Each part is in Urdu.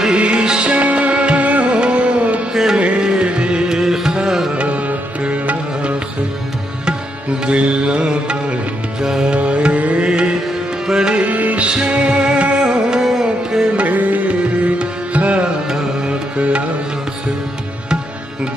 پریشان میرے خاک دل نہ بن جائے پریشان کے میرے خاک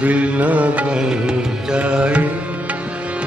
دل نہ بن جائے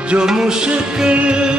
جو مشکل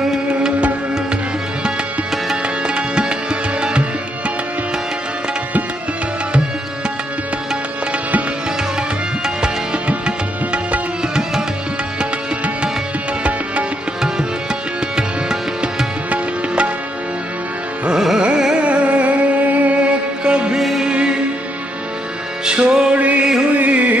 چھوڑی ہوئی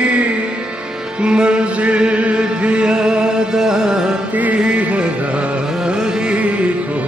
منزل بھی یاد آتی ہے راہی کو۔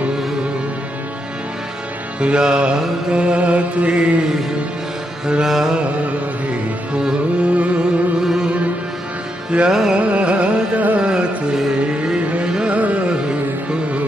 یاد آتی ہے راہی کو۔ یاد آتی ہے راہی کو۔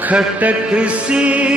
کھٹک سی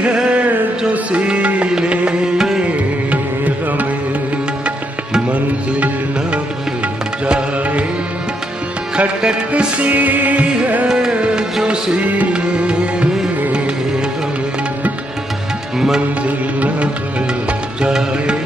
ہے جو سینے میں غم منزل نہ بن جائے۔ کھٹک سی ہے جو سینے میں غم منزل نہ بن جائے۔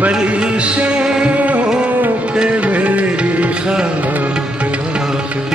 پریشان ہو کے میری خاک آخر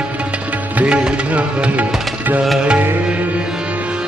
دل نہ بن جائے۔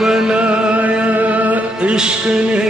بنایا عشق نے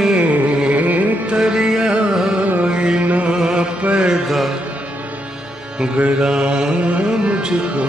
دریا نہ پیدا گرا مجھ کو۔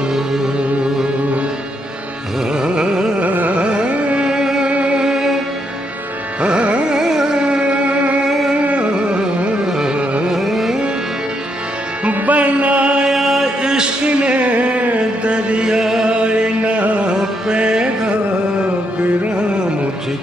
بنایا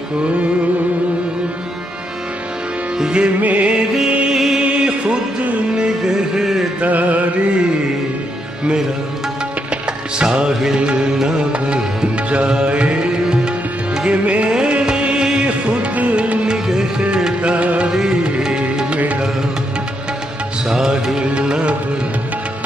کو یہ میری خود نگہداری، میرا ساحل نہ بن جائے۔ یہ میری خود نگہداری، میرا ساحل نہ بن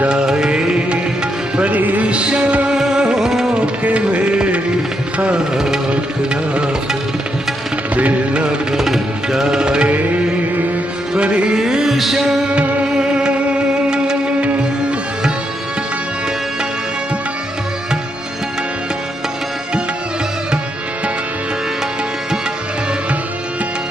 جائے۔ پریشان ہو کے میری خاک راک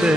سے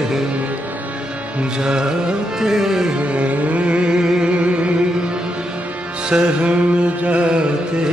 جاتے ہیں سہم جاتے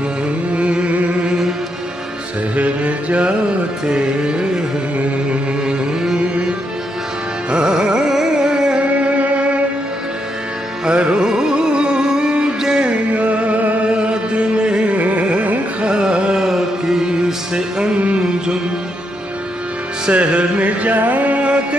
ہیں سہر جاتے ہیں۔ عروج یاد میں خاکی سے انجم شہر میں جاتے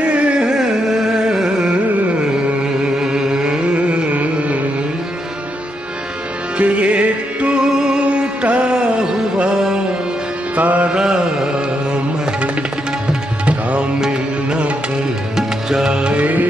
کہ یہ ٹوٹا ہوا تارا محل کامل نہ بن جائے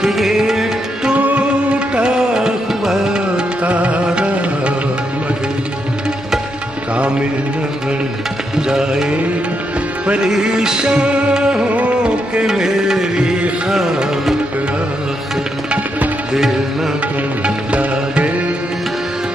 کہ یہ ٹوٹا ہوا تارا محل کامل نہ بن جائے پریشان ہو کہ میری خاک آخر دل نہ بن جائے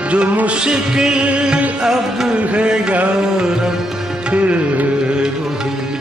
جو مشکل اب ہے یارم پھر وہی۔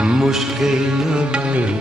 مشکل نہ بن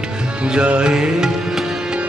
جائے۔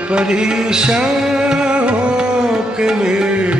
پریشان ہو کہ میری